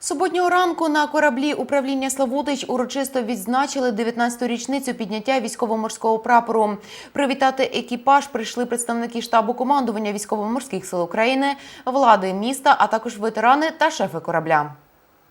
Суботнього ранку на кораблі управління Славутич урочисто відзначили 19-ту річницю підняття військово-морського прапору. Привітати екіпаж прийшли представники штабу командування військово-морських сил України, влади міста, а також ветерани та шефи корабля.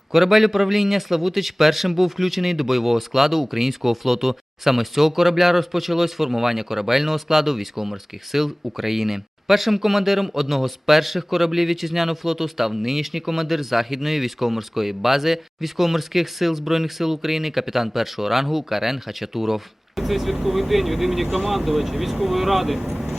Корабель управління Славутич першим був включений до бойового складу українського флоту. Саме з цього корабля розпочалось формування корабельного складу військово-морських сил України. Першим командиром одного з перших кораблів вітчизняного флоту став нинішній командир західної військово-морської бази військово-морських сил збройних сил України, капітан першого рангу Карен Хачатуров. Цей святковий день від імені командувача військової ради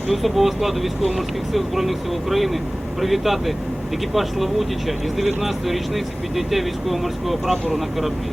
і особового складу військово-морських сил Збройних сил України привітати екіпаж Славутіча із 19-ї річниці підняття військово-морського прапору на кораблі.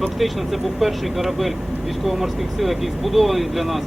Фактично, це був перший корабель військово-морських сил, який збудований для нас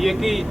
і який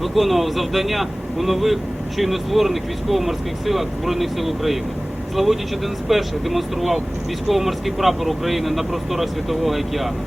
виконував завдання у нових щойно створених військово-морських силах Збройних сил України. Славутіч один з перших демонстрував військово-морський прапор України на просторах Світового океану,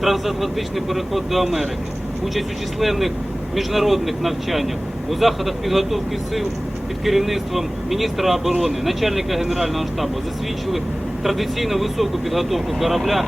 трансатлантичний переход до Америки, участь у численних міжнародних навчаннях, у заходах підготовки сил під керівництвом міністра оборони, начальника Генерального штабу засвідчили традиційно високу підготовку корабля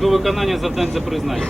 до виконання завдань за призначенням.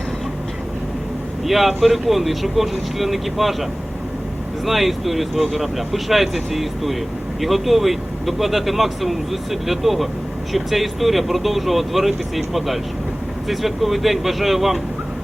Я переконаний, що кожен член екіпажа знає історію свого корабля, пишається цією історією і готовий докладати максимум зусиль для того, щоб ця історія продовжувала творитися і в подальшому. Цей святковий день бажаю вам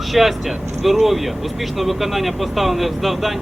щастя, здоров'я, успішного виконання поставлених завдань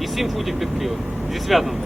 і сім футів під Києвом. Зі святом!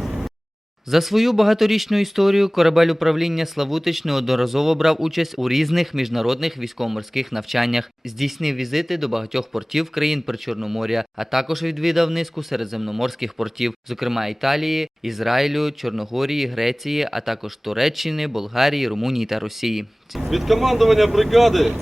За свою багаторічну історію корабель управління Славутич неодноразово брав участь у різних міжнародних військово-морських навчаннях, здійснив візити до багатьох портів країн Причорномор'я, а також відвідав низку середземноморських портів, зокрема Італії, Ізраїлю, Чорногорії, Греції, а також Туреччини, Болгарії, Румунії та Росії. Від командування бригади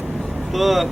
та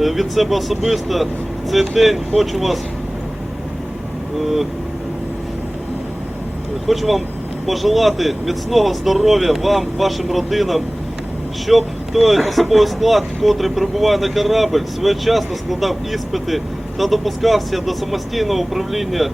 е, від себе особисто в цей день хочу вас е, хочу вам пожелати міцного здоров'я вам, вашим родинам, щоб той особовий склад, котрий прибуває на корабль, своєчасно складав іспити та допускався до самостійного управління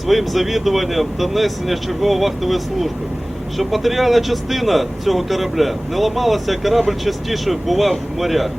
своїм завідуванням та несення чергової вахтової служби. Щоб матеріальна частина цього корабля не ламалася, а корабль частіше бував в морях.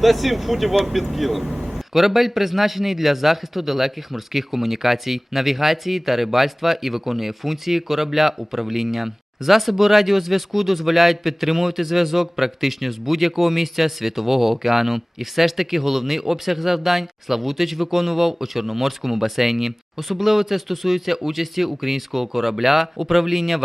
Та 7 футів вам під кілем. Корабель призначений для захисту далеких морських комунікацій, навігації та рибальства і виконує функції корабля управління. Засоби радіозв'язку дозволяють підтримувати зв'язок практично з будь-якого місця Світового океану. І все ж таки головний обсяг завдань Славутич виконував у Чорноморському басейні. Особливо це стосується участі українського корабля управління в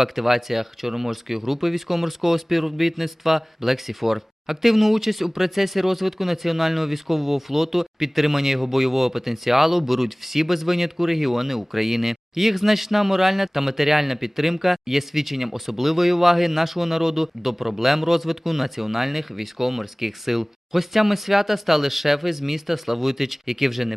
активаціях Чорноморської групи військово-морського співробітництва Black Sea 4 Активну участь у процесі розвитку національного військового флоту, підтримання його бойового потенціалу беруть всі без винятку регіони України. Їх значна моральна та матеріальна підтримка є свідченням особливої уваги нашого народу до проблем розвитку національних військово-морських сил. Гостями свята стали шефи з міста Славутич, які вже не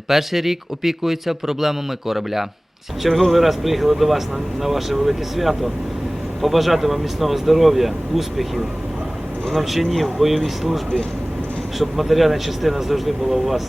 перший рік опікуються проблемами корабля. Черговий раз приїхали до вас на, на ваше велике свято. Побажати вам міцного здоров'я, успіхів в навчанні, в бойовій службі, щоб матеріальна частина завжди була у вас,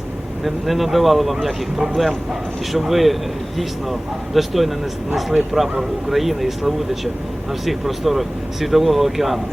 не, не надавала вам ніяких проблем, і щоб ви е, дійсно достойно несли прапор України і Славутича на всіх просторах Світового океану.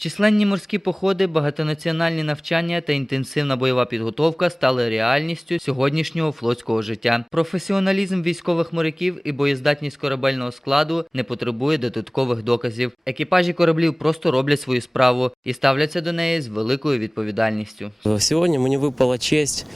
Численні морські походи, багатонаціональні навчання та інтенсивна бойова підготовка стали реальністю сьогоднішнього флотського життя. Професіоналізм військових моряків і боєздатність корабельного складу не потребує додаткових доказів. Екіпажі кораблів просто роблять свою справу і ставляться до неї з великою відповідальністю. Сьогодні мені випала честь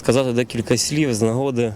сказати декілька слів з нагоди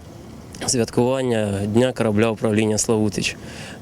святкування Дня корабля управління Славутич.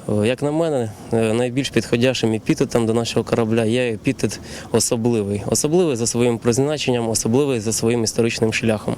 Е, Як на мене, е, найбільш підходящим епітетом до нашого корабля є епітет особливий. Особливий за своїм призначенням, особливий за своїм історичним шляхом.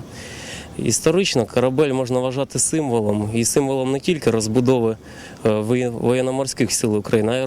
Історично корабель можна вважати символом, і символом не тільки розбудови е, воє- воєнно-морських сил України, а й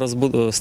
е,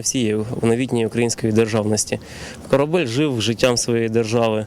всієї новітньої української державності. Корабель жив життям своєї держави.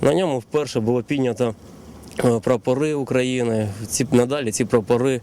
На ньому вперше було піднято е, прапори України. Надалі ці прапори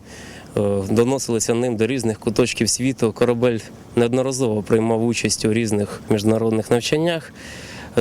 доносилися ним до різних куточків світу. Корабель неодноразово приймав участь у різних міжнародних навчаннях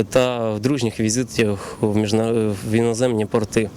та в дружніх візитах в, іноземні порти.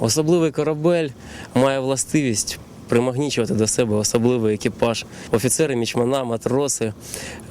Особливий корабель має властивість примагнічувати до себе особливий екіпаж, офіцери, мічмана, матроси,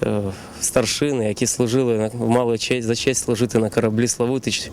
е, старшини, які служили мали честь за честь служити на кораблі Славутич.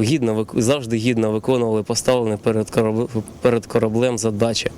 Гідно завжди гідно виконували поставлені перед кораблем, перед кораблем задачі.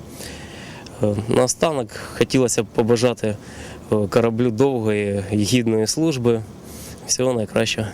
Е, Наостанок хотілося б побажати е, кораблю довгої гідної служби. Всього найкращого.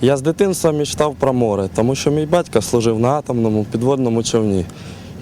Я з дитинства мечтав про море, тому що мій батько служив на атомному підводному човні.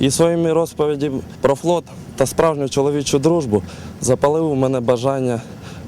І своїми розповідями про флот та справжню чоловічу дружбу запалив у мене бажання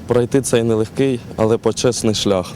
пройти цей нелегкий, але почесний шлях.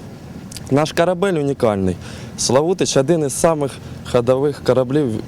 Наш корабель унікальний. Славутич один із самих ходових кораблів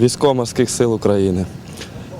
військово-морських сил України.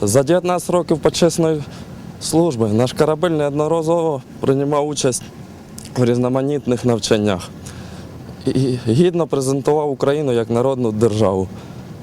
За 19 років почесної служби наш корабель неодноразово приймав участь в різноманітних навчаннях і гідно презентував Україну як народну державу.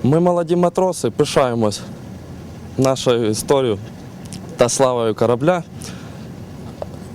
Ми, молоді матроси, пишаємось нашою історією та славою корабля.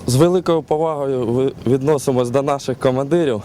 З великою повагою відносимось до наших командирів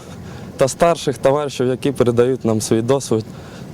та старших товаришів, які передають нам свій досвід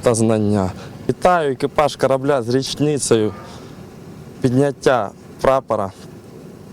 та знання. Вітаю екіпаж корабля з річницею підняття прапора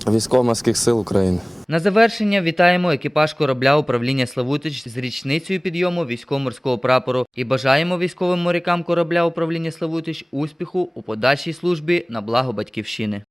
військово-морських сил України. На завершення вітаємо екіпаж корабля управління Славутич з річницею підйому військово-морського прапору і бажаємо військовим морякам корабля управління Славутич успіху у подальшій службі на благо батьківщини.